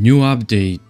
New update.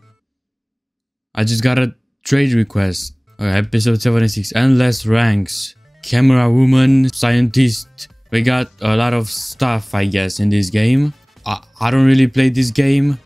I just got a trade request. Okay, episode 76. Endless ranks. Camera woman, scientist. We got a lot of stuff, I guess, in this game. I, I don't really play this game,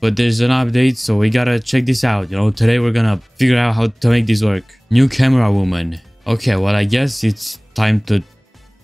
but there's an update, so we gotta check this out. You know, today we're gonna figure out how to make this work. New camera woman. Okay, well, I guess it's time to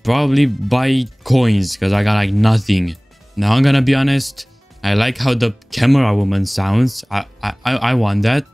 probably buy coins because I got like nothing. Now, I'm gonna be honest. I like how the camera woman sounds. I, I, I want that.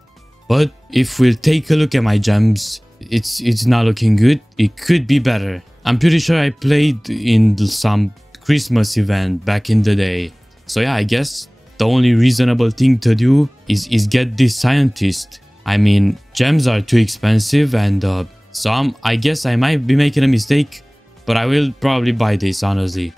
But if we'll take a look at my gems, it's it's not looking good. It could be better. I'm pretty sure I played in some Christmas event back in the day. So yeah, I guess the only reasonable thing to do is, is get this scientist. I mean, gems are too expensive and uh, so I'm, I guess I might be making a mistake, but I will probably buy this honestly.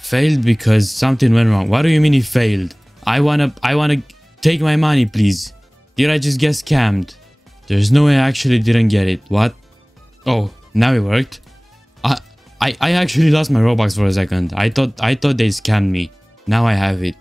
Failed because something went wrong. What do you mean he failed? I wanna I wanna take my money please. Did I just get scammed? There's no way I actually didn't get it. What? Oh, now it worked. I I I actually lost my Robux for a second. I thought I thought they scammed me. Now I have it.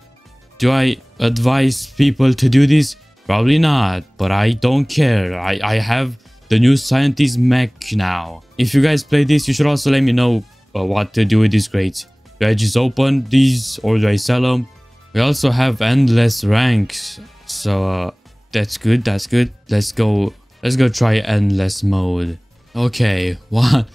Do I advise people to do this? Probably not, but I don't care. I, I have the new scientist mech now. If you guys play this, you should also let me know uh, what to do with these crates. Do I just open these or do I sell them? We also have endless ranks. So uh, that's good. That's good. Let's go. Let's go try endless mode. Okay. What?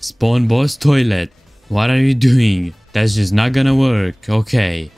Spawn boss toilet. What are you doing? That's just not gonna work. Okay.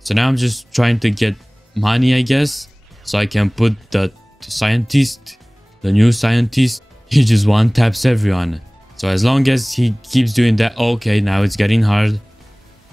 So now I'm just trying to get money, I guess. So I can put the scientist, the new scientist. He just one taps everyone. So as long as he keeps doing that. Okay, now it's getting hard.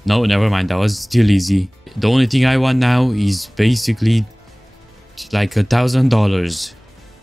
No, never mind. That was still easy. The only thing I want now is basically like a thousand dollars.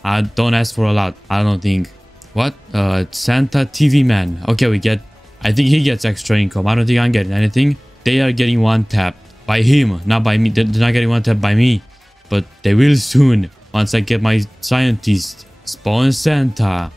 I don't ask for a lot. I don't think. What? Uh, Santa TV man. Okay, we get. I think he gets extra income. I don't think I'm getting anything. They are getting one tap by him, not by me. They're not getting one tap by me, but they will soon. Once I get my scientist. Spawn Santa.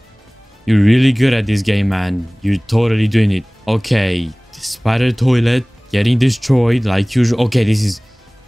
You're really good at this game, man. You're totally doing it. Okay, spider toilet getting destroyed like usual. Okay, this is...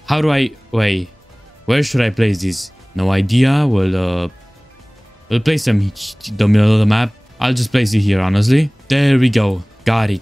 How do I... Wait. Where should I place this? No idea. We'll, uh... We'll place them in the middle of the map. I'll just place it here, honestly. There we go. Got it.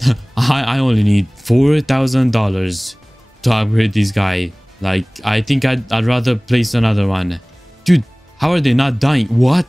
I, I only need $4,000 to upgrade this guy. Like, I think I'd, I'd rather place another one. Dude, how are they not dying? What?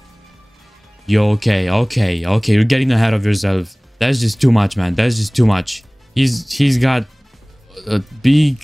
Yo, okay, okay, okay. You're getting ahead of yourself. That's just too much, man. That's just too much. He's he's got a big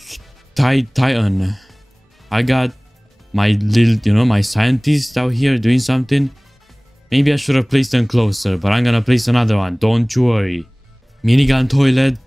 tight titan. I got my little, you know, my scientist out here doing something. Maybe I should have placed them closer, but I'm gonna place another one. Don't you worry. Minigun toilet.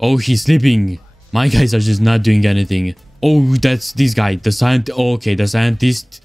Oh, he's sleeping. My guys are just not doing anything. Oh, that's this guy. The scientist. Oh, okay, the scientist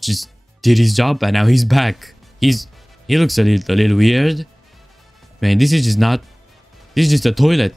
just did his job and now he's back. He's he looks a little a little weird. Man, this is just not this is just a toilet.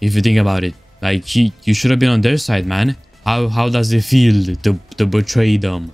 If you think about it. Like, he, you should have been on their side, man. How how does it feel to, to betray them?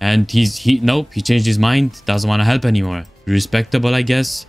And he's, he, nope, he changed his mind. Doesn't want to help anymore. Respectable, I guess.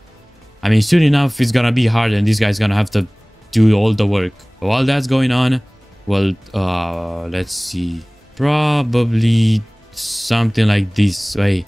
I mean, soon enough, it's gonna be hard and this guy's gonna have to do all the work. But while that's going on, well, uh, let's see. Probably something like this way.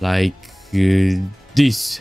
Like uh, this.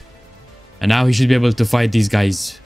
And now he should be able to fight these guys.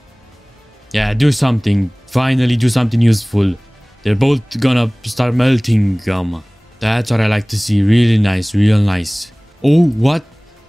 Yeah, do something. Finally do something useful. They're both gonna start melting um. That's what I like to see. Really nice, real nice. Oh, what?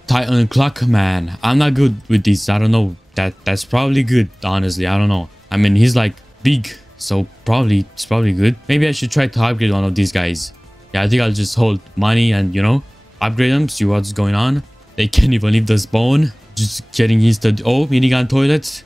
Titan Clock Man. I'm not good with this. I don't know. That That's probably good, honestly. I don't know. I mean, he's like big. So probably, it's probably good. Maybe I should try to upgrade one of these guys. Yeah, I think I'll just hold money and, you know, upgrade them, see what's going on. They can't even leave the spawn. Just getting used to... Oh, minigun toilets.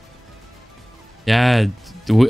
Yeah,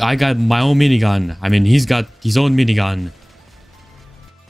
I got my own minigun. I mean, he's got his own minigun.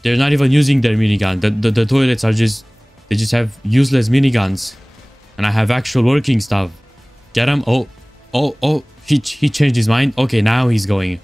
They're not even using their minigun. The, the, the toilets are just... They just have useless miniguns. And I have actual working stuff. Get him. Oh, oh, oh. He, he changed his mind. Okay, now he's going.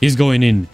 He's going in.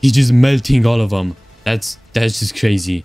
He's just melting all of them. That's, that's just crazy.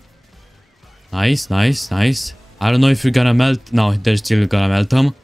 Nice, nice, nice. I don't know if you're gonna melt. No, they're still gonna melt them.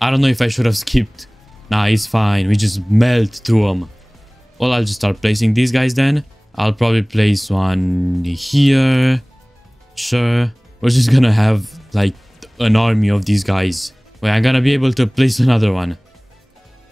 I don't know if I should have skipped. Nah, it's fine. We just melt through them. Well, I'll just start placing these guys then. I'll probably place one here. Sure. We're just gonna have like an army of these guys. Wait, I'm gonna be able to place another one.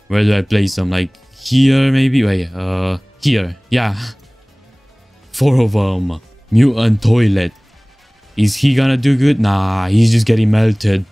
Where do I place them? Like here maybe? Wait, uh, here. Yeah. Four of them. Mutant toilet. Is he gonna do good? Nah, he's just getting melted.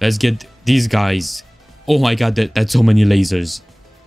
Let's get these guys. Oh my god, that, that's so many lasers.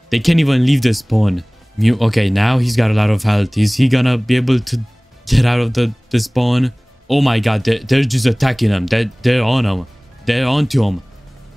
They can't even leave the spawn. Mew okay, now he's got a lot of health. Is he gonna be able to get out of the, the spawn? Oh my god, they're, they're just attacking him. They're, they're on him. They're onto him.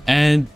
And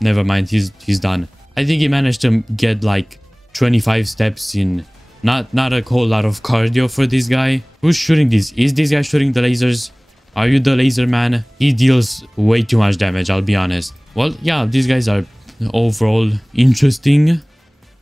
never mind, he's he's done. I think he managed to get like 25 steps in. Not not a whole lot of cardio for this guy. Who's shooting this? Is this guy shooting the lasers? Are you the laser man? He deals way too much damage, I'll be honest. Well, yeah, these guys are overall interesting.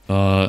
Uh,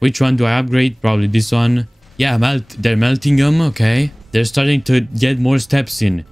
which one do I upgrade? Probably this one. Yeah, melt. They're melting them. Okay. They're starting to get more steps in.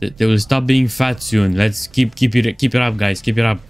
They will stop being fat soon. Let's keep keep it keep it up, guys. Keep it up.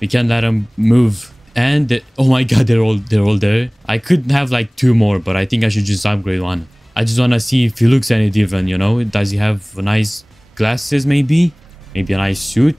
We can't let them move. And oh my god, they're all they're all there. I could have like two more, but I think I should just upgrade one. I just want to see if he looks any different, you know? Does he have nice glasses maybe? Maybe a nice suit?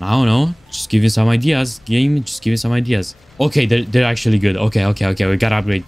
I don't know. Just give me some ideas, game. Just give me some ideas. Okay, they're, they're actually good. Okay, okay, okay. We gotta upgrade.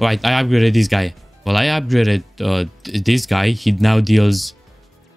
Alright, I upgraded this guy. Well, I upgraded uh, this guy. He now deals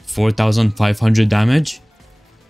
4,500 damage,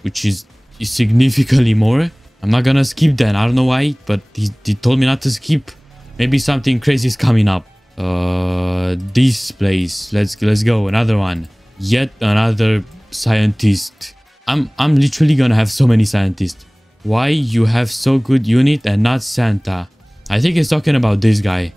which is significantly more. I'm not gonna skip then. I don't know why, but he, he told me not to skip. Maybe something crazy is coming up. Uh, this place. Let's let's go. Another one. Yet another scientist. I'm I'm literally gonna have so many scientists. Why you have so good unit and not Santa? I think he's talking about this guy.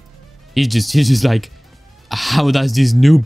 He's just he's just like, how does this noob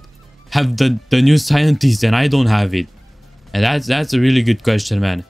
have the the new scientist and I don't have it? And that's that's a really good question, man.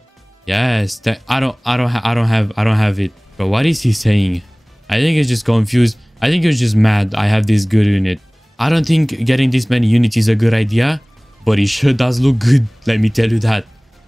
Yes, that I don't I don't I don't have I don't have it. But what is he saying? I think he's just confused. I think he's just mad I have this good unit. I don't think getting this many units is a good idea, but it sure does look good. Let me tell you that.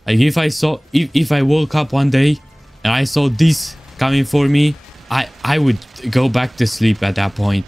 Like if I saw if, if I woke up one day and I saw this coming for me, I I would go back to sleep at that point.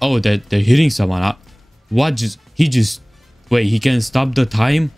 Oh, they're, they're hitting someone. up. What just he just wait, he can stop the time?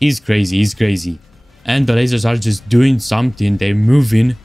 He's crazy, he's crazy. And the lasers are just doing something. They're moving.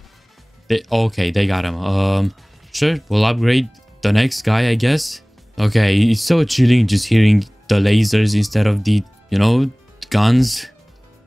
They okay, they got him. Um sure, we'll upgrade the next guy, I guess. Okay, it's so chilling just hearing the lasers instead of the, you know, guns.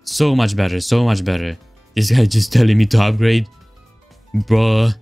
So much better, so much better. This guy just telling me to upgrade. Bruh.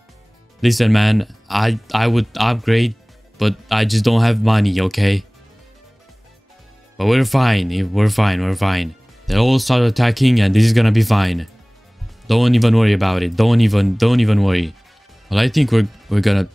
Listen, man. I, I would upgrade, but I just don't have money, okay? But we're fine. We're fine. We're fine. They all start attacking and this is gonna be fine. Don't even worry about it. Don't even, don't even worry. Well, I think we're, we're gonna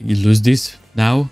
lose this now.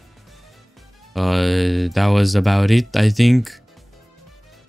Uh, that was about it, I think.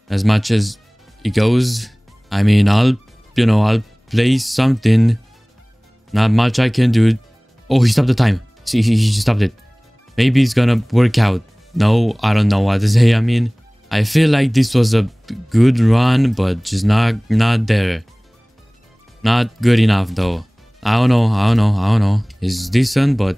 As much as it goes. I mean, I'll, you know, I'll play something. Not much I can do. Oh, he stopped the time. See, he, he stopped it. Maybe it's gonna work out. No, I don't know what to say. I mean, I feel like this was a good run, but just not, not there. Not good enough though. I don't know, I don't know, I don't know. It's decent, but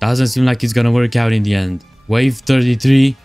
doesn't seem like it's gonna work out in the end. Wave 33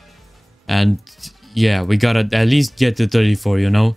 and yeah, we gotta at least get to 34, you know?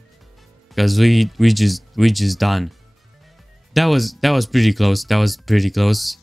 because we we just we just done that was that was pretty close that was pretty close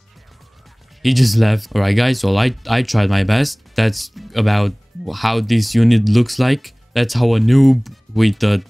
he just left all right guys well i i tried my best that's about how this unit looks like. That's how a noob with a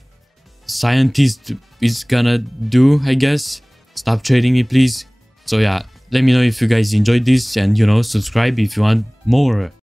scientist is gonna do i guess. Stop trading me please. So yeah let me know if you guys enjoyed this and you know subscribe if you want more